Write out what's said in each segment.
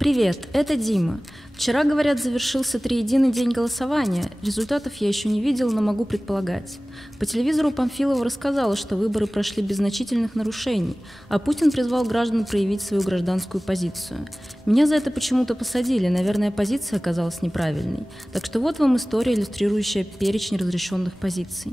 Привет, это Дима. Вчера, говорят, завершился триединый день голосования. Результатов я еще не видел, но могу предполагать. По телевизору Памфилова рассказала, что выборы прошли без значительных нарушений, а Путин призвал граждан проявить свою гражданскую позицию. Меня за это почему-то посадили, наверное, позиция оказалась неправильной. Так что вот вам история, иллюстрирующая перечень разрешенных позиций.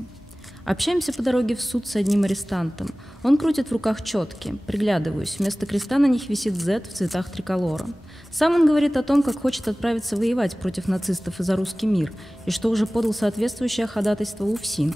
Общаемся по дороге в суд с одним арестантом. Он крутит в руках четки. Приглядываюсь. Вместо креста на них висит Z в цветах триколора. Сам он говорит о том, как хочет отправиться воевать против нацистов и за русский мир, и что уже подал соответствующее ходатайство в УФСИН.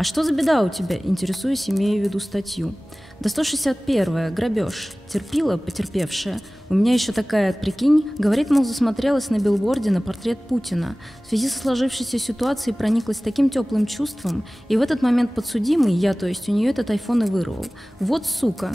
«А что за беда у тебя?» – интересуюсь, имея в виду статью. «Да 161-я, грабеж. Терпила, потерпевшая. У меня еще такая, прикинь, говорит, мол, засмотрелась на билборде на портрет Путина. В связи со сложившейся ситуацией прониклась таким теплым чувством, и в этот момент подсудимый, я, то есть у нее этот айфон и вырвал. Вот сука!»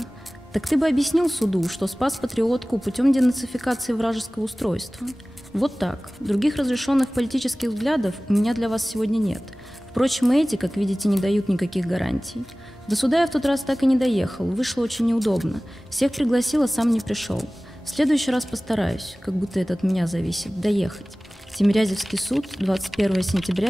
Так ты бы объяснил суду, что спас патриотку путем денацификации вражеского устройства. Вот так. Других разрешенных политических взглядов у меня для вас сегодня нет. Впрочем, эти, как видите, не дают никаких гарантий. До суда я в тот раз так и не доехал, вышло очень неудобно. Всех пригласил, а сам не пришел. В следующий раз постараюсь, как будто это от меня зависит, доехать. Тимирязевский суд, 21 сентября,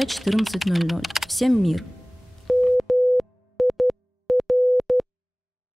14.00. Всем мир.